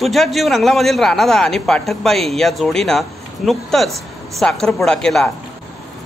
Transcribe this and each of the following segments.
तुझ्यात जीव रंगलामधील राणादा आणि पाठकबाई या जोडीनं नुकतंच साखरपुडा केला.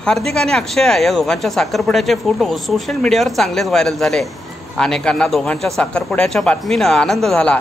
हार्दिक आणि अक्षया या दोघांच्या साखरपुड्याचे फोटो सोशल मीडियावर चांगलेच व्हायरल झाले. अनेकांना दोघांच्या साखरपुड्याच्या बातमीनं आनंद झाला.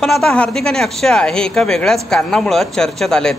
पण आता हार्दिक आणि अक्षया हे एका वेगळ्याच कारणामुळं चर्चेत आलेत.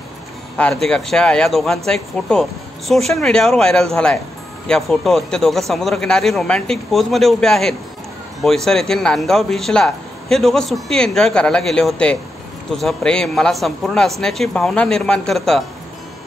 हार्दिक अक्षया या दोघांचा एक फोटो सोशल मीडियावर व्हायरल झाला आहे या फोटोत ते दोघं समुद्रकिनारी रोमॅन्टिक पोजमध्ये उभे आहेत. बोईसर येथील नांदगाव बीचला हे दोघं सुट्टी एन्जॉय करायला गेले होते. तुझं प्रेम मला संपूर्ण असण्याची भावना निर्माण करतं.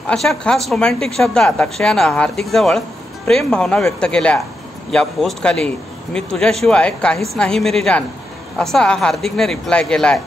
अशा खास रोमॅन्टिक शब्दात अक्षयानं हार्दिकजवळ प्रेम भावना व्यक्त केल्या. या पोस्टखाली मी तुझ्याशिवाय काहीच नाही मेरी जान असा हार्दिकने रिप्लाय केलाय.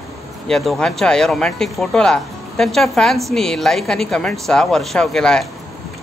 या दोघांच्या या रोमॅन्टिक फोटोला त्यांच्या फॅन्सनी लाईक आणि कमेंट्सचा वर्षाव केला आहे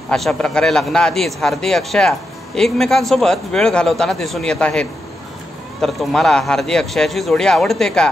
अशा प्रकारे लग्नाआधीच हार्दिक अक्षया एकमेकांसोबत वेळ घालवताना दिसून येत आहेत. तर तुम्हाला हार्दी अक्षयाची जोडी आवडते का?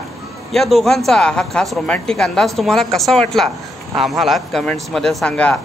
या दोघांचा हा खास रोमॅन्टिक अंदाज तुम्हाला कसा वाटला? आम्हाला कमेंट्समध्ये सांगा.